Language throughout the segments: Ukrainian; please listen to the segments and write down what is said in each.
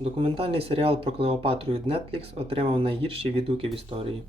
Документальний серіал про Клеопатру від Netflix отримав найгірші відгуки в історії,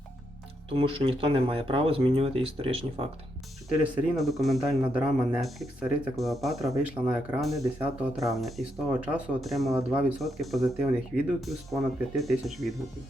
тому що ніхто не має права змінювати історичні факти. Чотирисерійна документальна драма Netflix Цариця Клеопатра вийшла на екрани 10 травня і з того часу отримала 2% позитивних відгуків з понад 5 тисяч відгуків.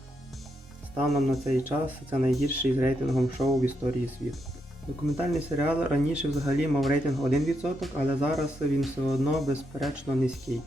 Станом на цей час це найгірший з рейтингом шоу в історії світу. Документальний серіал раніше взагалі мав рейтинг 1%, але зараз він все одно безперечно низький.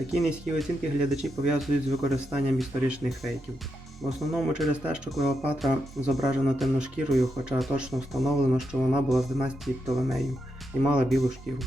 Такі низькі оцінки глядачі пов'язують з використанням історичних фейків. В основному через те, що Клеопатра зображена темношкірою, хоча точно встановлено, що вона була з династії Птолемеїв і мала білу шкіру.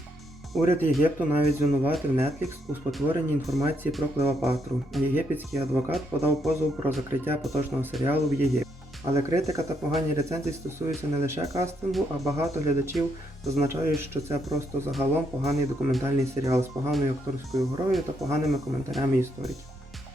Уряд Єгипту навіть звинуватив Netflix у спотворенні інформації про Клеопатру, єгипетський адвокат подав позов про закриття поточного серіалу в Єгипті. Але критика та погані рецензії стосуються не лише кастингу, а багато глядачів зазначають, що це просто загалом поганий документальний серіал з поганою акторською грою та поганими коментарями істориків.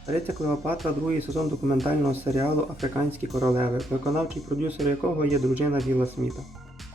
Цариця Клеопатра другий сезон документального серіалу Африканські королеви, виконавчий продюсер якого є дружина Віла Сміта.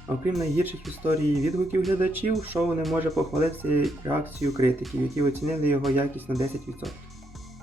Окрім найгірших в історії відгуків глядачів, шоу не може похвалитися реакцією критиків, які оцінили його якість на 10%.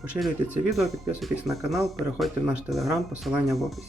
Поширюйте це відео, підписуйтесь на канал, переходьте в наш телеграм, посилання в описі.